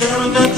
staring at